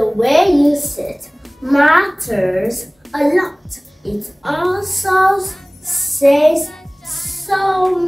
way you sit matters a lot. It also says so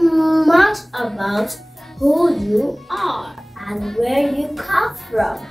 much about who you are and where you come from.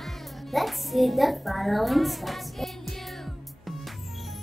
Let's see the following steps.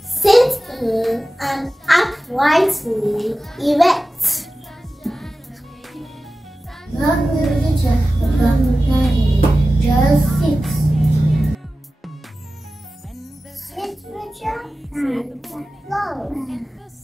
Sit in an uprightly erect.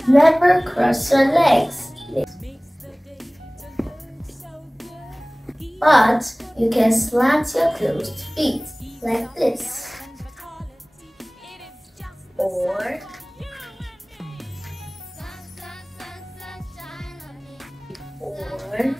Never cross your legs. But you can slant your closed feet like this. Or or